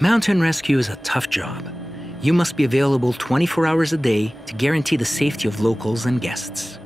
Mountain rescue is a tough job. You must be available 24 hours a day to guarantee the safety of locals and guests.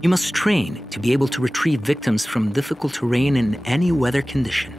You must train to be able to retrieve victims from difficult terrain in any weather condition.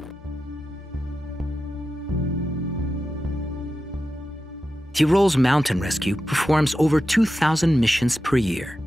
Tyrol's Mountain Rescue performs over 2,000 missions per year.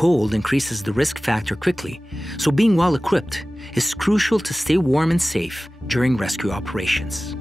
Cold increases the risk factor quickly, so being well equipped is crucial to stay warm and safe during rescue operations.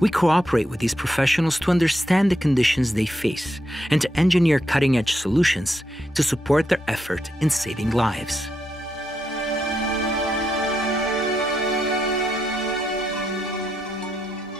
We cooperate with these professionals to understand the conditions they face and to engineer cutting edge solutions to support their effort in saving lives.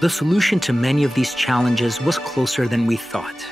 The solution to many of these challenges was closer than we thought.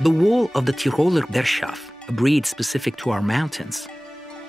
The wool of the Tiroler Bergschaf, a breed specific to our mountains,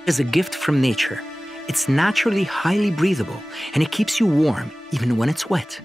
is a gift from nature. It's naturally highly breathable and it keeps you warm even when it's wet.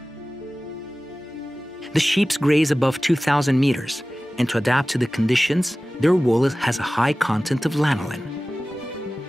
The sheep graze above 2,000 meters, and to adapt to the conditions, their wool has a high content of lanolin.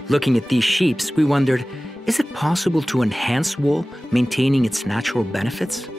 Looking at these sheep, we wondered is it possible to enhance wool, maintaining its natural benefits?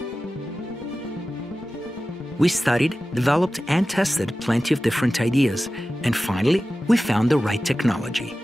We studied, developed, and tested plenty of different ideas, and finally, we found the right technology.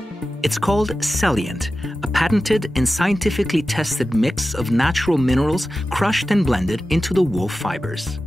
It's called Celliant, a patented and scientifically tested mix of natural minerals crushed and blended into the wool fibers.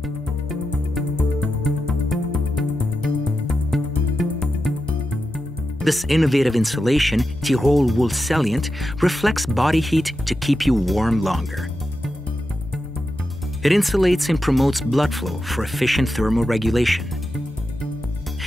This innovative insulation, TirolWool Celliant, reflects body heat to keep you warm longer. It insulates and promotes blood flow for efficient thermoregulation.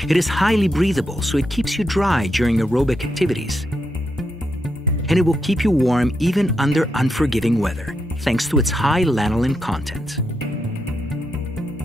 It is highly breathable, so it keeps you dry during aerobic activities. And it will keep you warm even under unforgiving weather, thanks to its high lanolin content.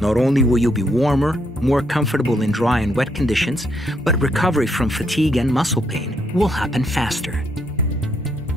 Not only will you be warmer, more comfortable in dry and wet conditions, but recovery from fatigue and muscle pain will happen faster.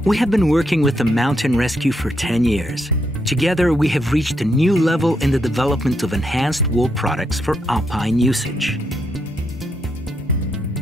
We have been working with the Mountain Rescue for 10 years. Together, we have reached a new level in the development of enhanced wool products for alpine usage.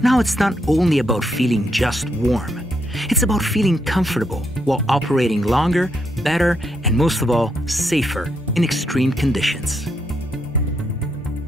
Now it's not only about feeling just warm, it's about feeling comfortable while operating longer, better, and most of all, safer in extreme conditions.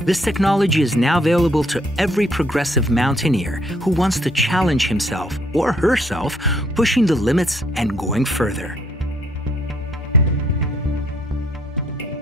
This technology is now available to every progressive mountaineer who wants to challenge himself or herself, pushing the limits and going further.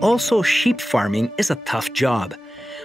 Also, sheep farming is a tough job.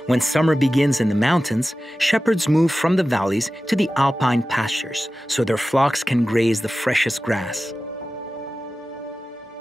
When summer begins in the mountains, shepherds move from the valleys to the alpine pastures so their flocks can graze the freshest grass.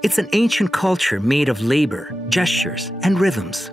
It's an ancient culture made of labor, gestures, and rhythms.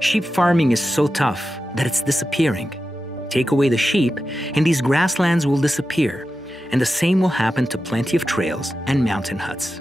Sheep farming is so tough that it's disappearing. Take away the sheep, and these grasslands will disappear, and the same will happen to plenty of trails and mountain huts.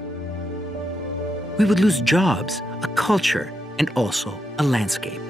We would lose jobs, a culture, and also a landscape.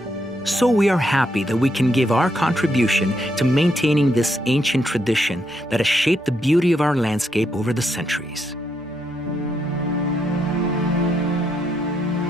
So we are happy that we can give our contribution to maintaining this ancient tradition that has shaped the beauty of our landscape over the centuries.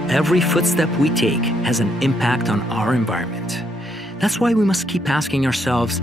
Every footstep we take has an impact on our environment. That's why we must keep asking ourselves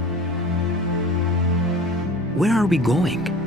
where are we going?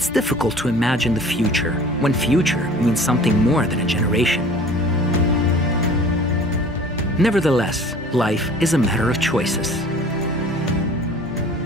It's difficult to imagine the future when future means something more than a generation. Nevertheless, life is a matter of choices.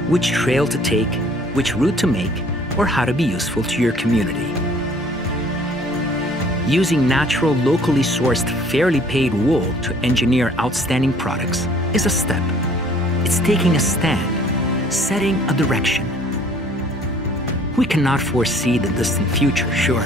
Which trail to take, which route to make, or how to be useful to your community. Using natural, locally sourced, fairly paid wool to engineer outstanding products is a step. It's taking a stand, setting a direction. We cannot foresee the distant future, sure,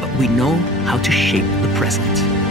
but we know how to shape the present.